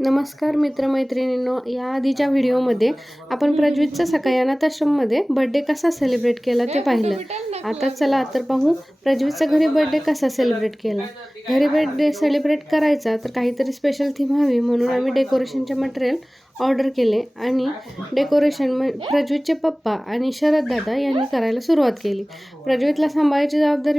नमस्कार मित्रमैत्रिणींनो या आधीच्या व्हिडिओमध्ये आपण प्रज्वतचा सकाळी अनाथ आश्रममध्ये बर्थडे कसा सेलिब्रेट केला ते पाहिलं. आता चला तर पाहू प्रज्वतचा घरी बर्थडे कसा सेलिब्रेट केला. घरी बर्थडे सेलिब्रेट करायचा तर काहीतरी स्पेशल थीम हवी म्हणून आम्ही डेकोरेशनचे मटेरियल ऑर्डर केले आणि डेकोरेशन म प्रज्वतचे पप्पा आणि शरद दादा यांनी करायला सुरुवात केली. प्रज्वतला सांभाळायची जबाबदारी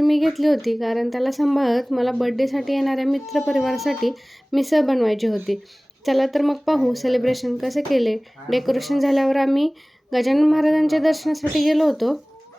मी घेतली होती कारण त्याला सांभाळत मला बर्थडेसाठी येणाऱ्या मित्रपरिवारासाठी मिसळ बनवायची होती. चला तर मग पाहू सेलिब्रेशन कसे केले डेकोरेशन झाल्यावर आम्ही गजानन महाराजांच्या दर्शनासाठी गेलो होतो.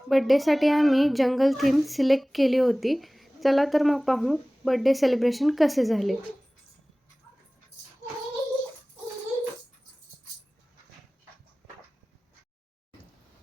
बड्डेसाठी आम्ही जंगल थीम सिलेक्ट केली होती. चला तर मग पाहू बड्डे सेलिब्रेशन कसे झाले.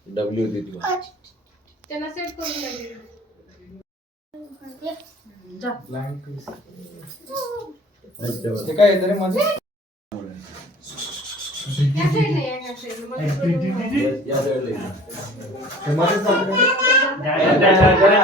डब्ल्यू काय येतं रे माझं या साईडला ये. ते मध्येच चालतं का?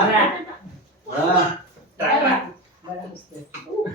हा.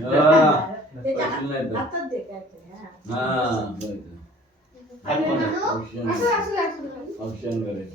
हा. पाटील नाही तर. हा, बरं. औषण औषण करायचं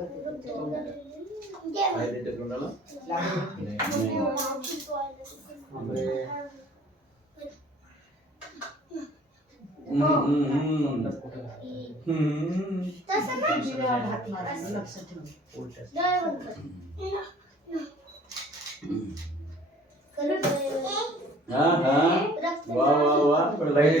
वा वा वा. लाइट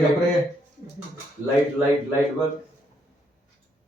लाइट लाइट लाइट बघ.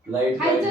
लाइट लाइट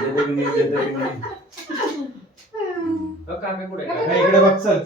देते की नाही देते की नाही इकडे बघ चल.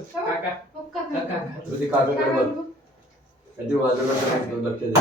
तू ते काकाकडे बघ? कधी वाजवलं तर तो लक्ष दे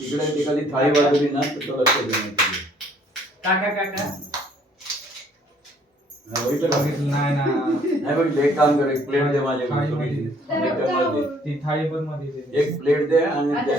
इकडे एखादी थाळी वाजवली ना तर तो लक्ष देणार हा, बघितलं. नाही ना. नाही बघ एक काम कर एक प्लेट दे. ती थाळी पण मध्ये दे. एक प्लेट दे आणि दे.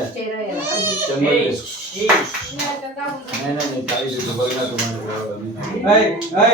नाही नाही नाही थाळी देतो. बघ ना तुम्हाला ऐ, ऐ,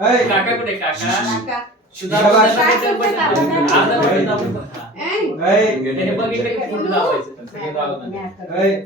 ऐ. काका कुठे काका? ऐ, त्याने बघितलं की लावायचं पण ते लावलं नाही. ऐ.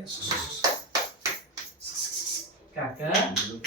काका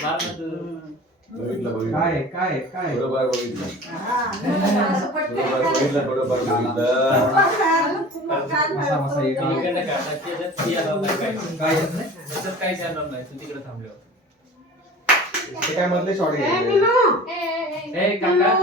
मार ना तू. बघितलं बघितलं काय काय काय थोडंफार बघितलं थोडंफार बघितलं थोडंफार बघितलं मसा मसा एक मी इकडनं काढला, त्याच्यात येणार नाही काय. काय त्याच्यात काहीच येणार नाही, तू तिकडे थांबल्यावर. ते काय मधले शॉट घ्यायचे ए, काका.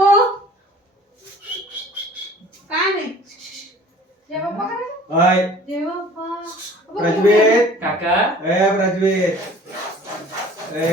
ऐ प्रज्वेत काका. ए प्रज्वेत ए.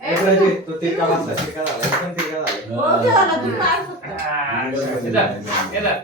ए प्रज्वेत तो तिरका झाला एकदम तिरका झाला आ, येतात, येतात.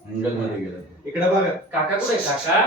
अँगलमध्ये गेलं. इकडे बघ. काका कुठे काका?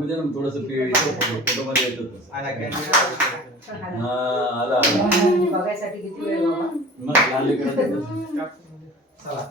दे ना थोडसमध्ये येतं कॅमेरा हा आला आला. बघायसाठी किती वेळ बाबा मग लाल इकडं तसं. चला.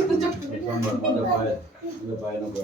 फक्त सांभाळ, माझा पाय तुझा पाय नको.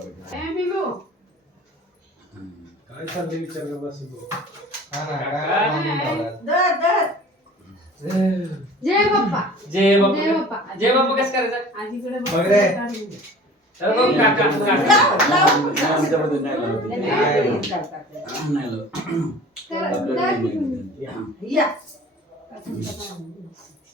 काय चाललंय विचारलं बस हा? दर दर जय बाप्पा जय बापू जय बाप्पा. जय बापू कसं करायचं आजीकडे बघ रे. तर बघ काका काका नाही, आमच्यामध्ये नाही लावत. नाही. नाही लावत. आपल्याला नाही माहिती. या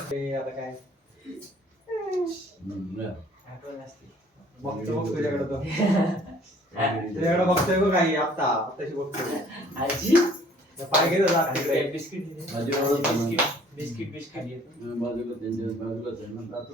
ते आता काय. बघतो बघ तुझ्याकडे तो तुझ्याकडे बघतोय बघ काही आता आताशी बघतोय आजी पाय घेत जा तिकडे बिस्किट बिस्किट. बिस्किट बाजूला त्यांच्या बाजूलाच आहे ना जातो.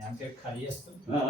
आमच्या खाली असतो हा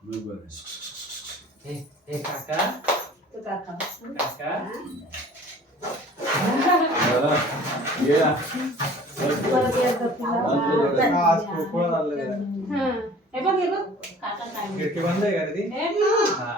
मग बरं. हे हे काका तो काका काका ये हा. हा हे हे हे. हा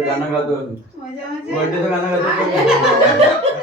गाणं गातो. बर्थडेचं गाणं गातो.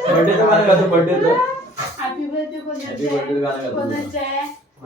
बर्थडेचं गाणं गातो बर्थडेचं हॅपी बर्थडे गाणं गातो कोणाचे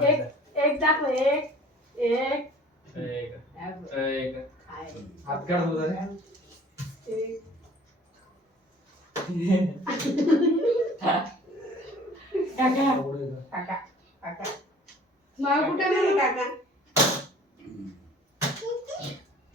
एक एक दाखव एक एक एक एक हात काढ तुझा रे. एक. काका काका काका माळ कुठे गेली? काका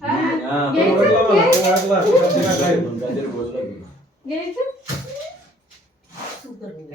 हा. ओळखलं मला, ओळखलं. काहीतरी बोलला तू. घ्यायचं? ना? हा ते चालूच तर आलं तर कर. नुसतं लावायला काय. नाही, आम्हाला आमच्या- माहितीच नाही आम्हाला लोकांना ते.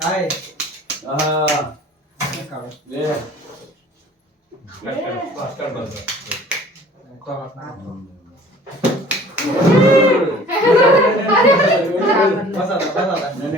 काय हा.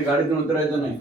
गाडीतून उतरायचं नाही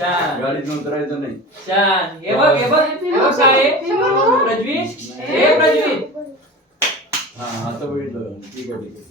छान गाडीतून उतरायचं नाही. छान हे बघ हे बघ. हे बघ काय आहे? प्रज्वीत हे हा आता बघितलं. ठीक आहे ठीक आहे.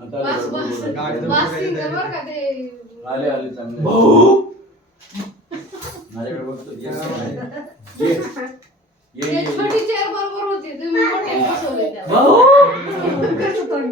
आता आले. बरोबर आले आले चांगले. माझ्याकडे बघतो. ये. ये. ये, ये, ये.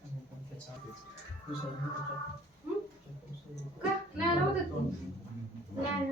खाली का? नाही तू. नाही,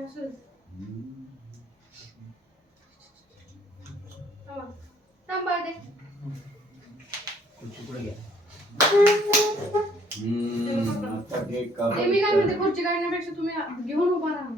थांबा. दे. खुर्ची घ्या ते मी काय म्हणते खुर्ची काढण्यापेक्षा तुम्ही घेऊन उभा राहा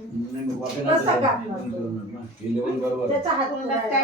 काय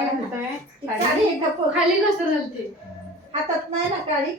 खाली कसं हातात नाही ना काळी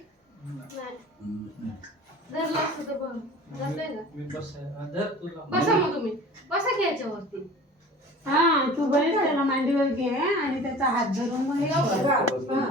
धरलं असतं तर धरलंय मी बस धर तुला बसा मग तुम्ही बसा की याच्यावरती हा तू बरेच त्याला मांडीवर घे आणि त्याचा हात धरून मग हे बघा. हा.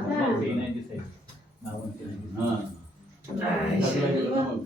नाही नाही ना मग.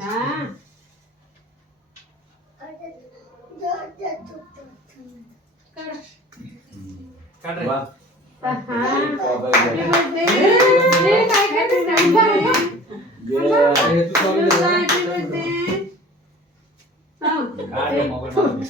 हा. काढ रे. काय काय.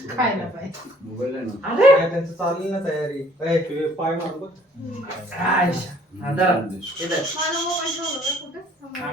खायला पाहिजे काय त्यांचं चालली ना तयारी तुझे पाय मार बघ. आयशा. धरा. इथं. माझा मोबाईल ठेवला का कुठं?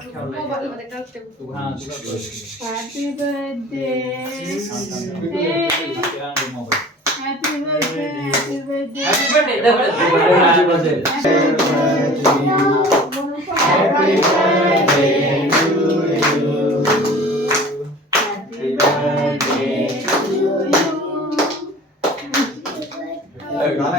ठेवलाय. मोबाईलमध्ये टाकते. तू तुला कळलं. हॅपी बर्थडे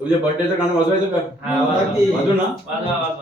तुझ्या बर्थडेचं गाणं वाजवायचं का? हा. वाजू ना.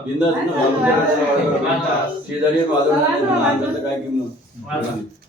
बिंदास ना. शेजारी वाजवणार काय किंमत?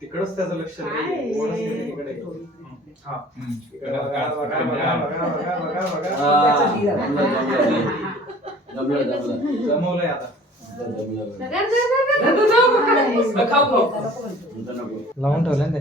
तिकडच त्याचं लक्ष जमवलंय आता लावून ठेवलं ना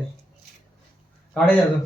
काढायचं अजून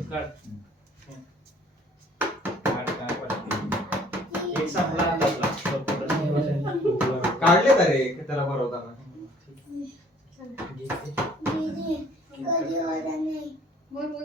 काढले का रे त्याला बरवताना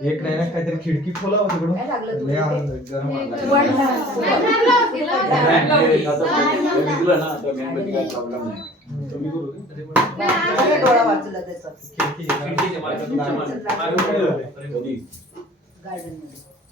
एक नाही ना काहीतरी खिडकी खोलावं तिकडून गरम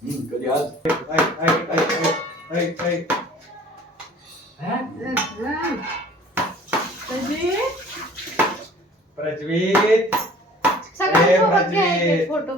खिडकी कधी आज प्रज्वीत. ए, सगळ्यांसोबत घ्या फोटो.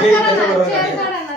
हे करा ना,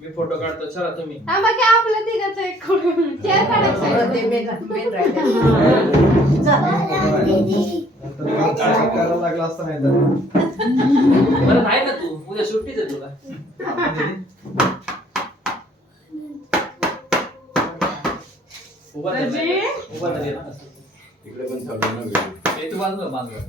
मी फोटो काढतो चला तुम्ही. हा बाकी आपल्या तिघाचं एक काढायचं. करायला लागलं असतं नाही तर. बरं आहे ना तू. उद्या सुट्टीच आहे तुला. उभा तर नाही. उभा तर. इकडे पण चालू आहे ना video. हे तू बाजूला बाजूला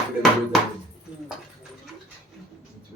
इकडे video चालू आहे.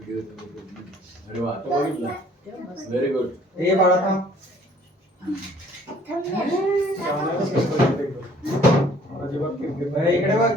अरे वा आता बघितला व्हेरी गुड हे बाळा थांब इकडे बघ इकडे बघ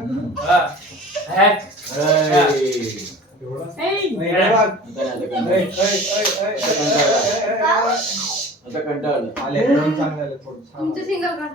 आता कंटाळलं. आले दोन चांगले आले थोडं छान. तुमचं सिंगल काढा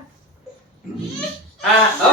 हा, हो.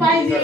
पाहिजे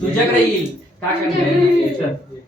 तुझ्याकडे येईल काकांकडे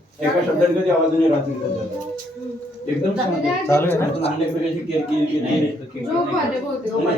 एका शब्दाने कधी नाही. राहत एकदम चालू आहे ना केअर केली की नाही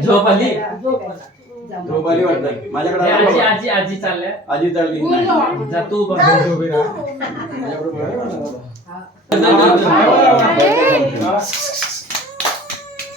झोप आली झोप आली? वाटत. माझ्याकडे आजी आजी आजी चालल्या. आजी चालली. तू माझ्याकडे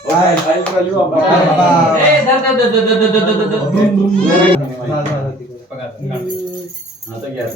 बाय आता घ्या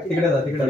तिकडे जा इकडे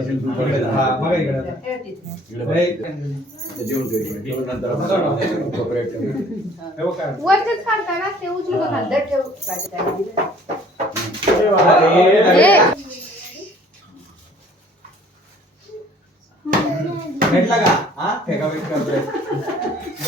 भेटला का? हा फेका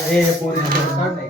हे पोरी नाही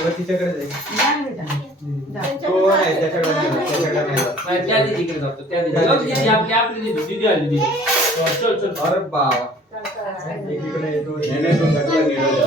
तो देतो. किंवा तिच्याकडे जाईल तो नाही त्याच्याकडे नाही जात, त्याच्याकडे नाही जात. नाही, त्या दीदीकडे जातो त्या दीदी जाऊ दे, दीदी आपली आपली दीदी दीदी आली दीदी हो, चल चल अरे बाबा एकीकडे येतो नाही, नाही, तो कटला नीरज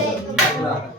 आता.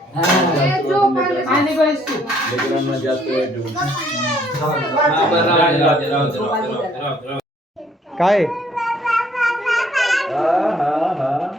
ए, झोप आली. आणि बस तू लेकरांना जास्त वेळ ठेवू. हा, बरं, राहू दे, राहू दे, राहू दे, राहू दे, राहू दे, राहू दे, राहू दे. काय हा, हा, हा.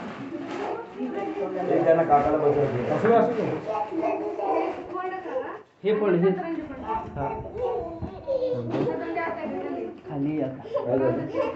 त्यांना काकाला बसवते. असू दे, असू दे. हे पण हे. खाली आता.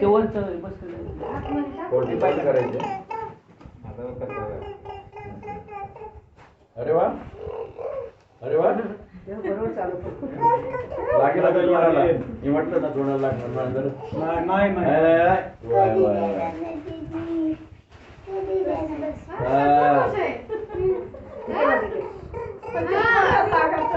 ते वरचं बस अरे वा. अरे वा. चालू लागेल लागेल मला म्हटलं ना थोडं लागणार नाही नाही.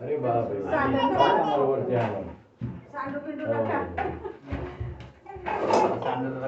अरे बापरे. हो.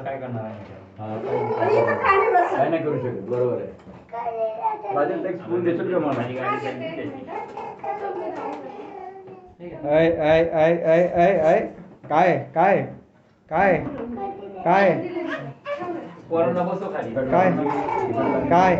काय करणार आहे हा, काय? नाही करू शकत. बरोबर आहे. राजेश एक स्पून देशील का मला? ऐ ऐ ऐ ऐ ऐ ऐ काय काय काय काय काय? काय?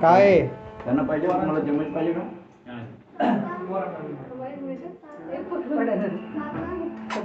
काय त्यांना पाहिजे? तुम्हाला चम्मच पाहिजे का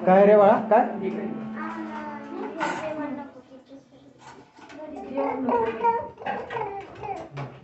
काय रे बाळा काय.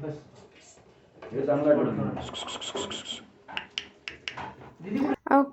अव-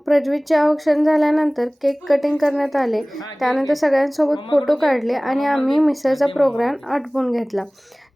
प्रज्वीतचे औक्षण झाल्यानंतर केक कटिंग करण्यात आले. त्यानंतर सगळ्यांसोबत फोटो काढले आणि आम्ही मिसळचा प्रोग्राम आटपून घेतला.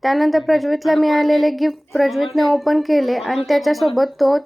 त्यानंतर प्रज्वीतला मिळालेले गिफ्ट प्रज्वीतने ओपन केले आणि त्याच्यासोबत तो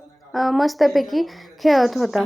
मस्तपैकी खेळत होता.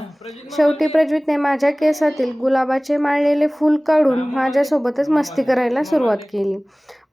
शेवटी प्रज्वीतने माझ्या केसातील गुलाबाचे माळलेले फूल काढून माझ्यासोबतच मस्ती करायला सुरुवात केली.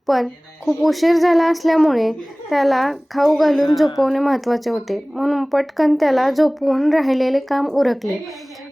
पण खूप उशीर झाला असल्यामुळे त्याला खाऊ घालून झोपवणे महत्त्वाचे होते. म्हणून पटकन त्याला झोपवून राहिलेले काम उरकले.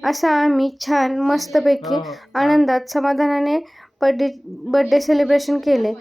असा आम्ही छान मस्तपैकी आनंदात समाधानाने बड्डे बड्डे सेलिब्रेशन केले.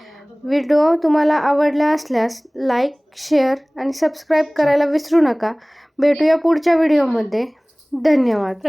व्हिडिओ तुम्हाला आवडला असल्यास लाईक शेअर आणि सबस्क्राईब करायला विसरू नका. भेटूया पुढच्या व्हिडिओमध्ये. धन्यवाद.